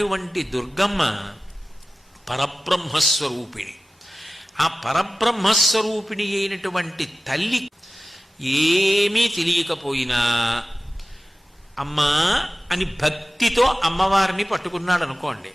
అటువంటి దుర్గమ్మ పరబ్రహ్మస్వరూపిణి. ఆ పరబ్రహ్మస్వరూపిణి అయినటువంటి తల్లి ఏమీ తెలియకపోయినా అమ్మా అని భక్తితో అమ్మవారిని పట్టుకున్నాడు అనుకోండి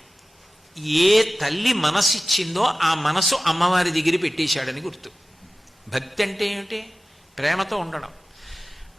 ఏ తల్లి మనసిచ్చిందో ఆ మనసు అమ్మవారి దగ్గర పెట్టేశాడని గుర్తు. భక్తి అంటే ఏమిటి? ప్రేమతో ఉండడం.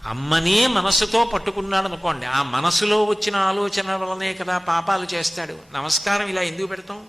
అమ్మనే మనసుతో పట్టుకున్నాడు అనుకోండి ఆ మనసులో వచ్చిన ఆలోచన వలనే కదా పాపాలు చేస్తాడు. నమస్కారం ఇలా ఎందుకు పెడతాం?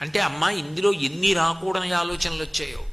అంటే అమ్మ ఇందులో ఎన్ని రాకూడని ఆలోచనలు వచ్చాయో.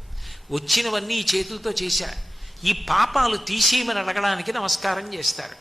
వచ్చినవన్నీ ఈ చేతులతో చేశా. ఈ పాపాలు తీసేయమని అడగడానికి నమస్కారం చేస్తారు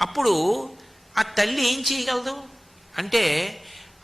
అప్పుడు ఆ తల్లి ఏం చేయగలదు? అంటే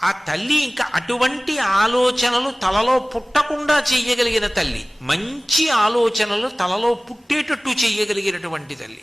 ఆ తల్లి ఇంకా అటువంటి ఆలోచనలు తలలో పుట్టకుండా చెయ్యగలిగిన తల్లి మంచి ఆలోచనలు తలలో పుట్టేటట్టు చెయ్యగలిగినటువంటి తల్లి.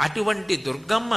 అటువంటి దుర్గమ్మ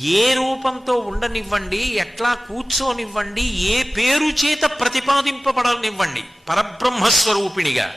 ఏ రూపంతో ఉండనివ్వండి ఎట్లా కూర్చోనివ్వండి ఏ పేరు చేత ప్రతిపాదింపబడనివ్వండి పరబ్రహ్మస్వరూపిణిగా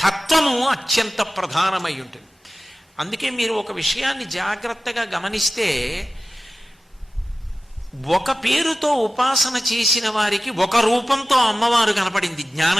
తత్వము అత్యంత ప్రధానమై ఉంటుంది. అందుకే మీరు ఒక విషయాన్ని జాగ్రత్తగా గమనిస్తే ఒక పేరుతో ఉపాసన చేసిన వారికి ఒక రూపంతో అమ్మవారు కనపడింది జ్ఞానం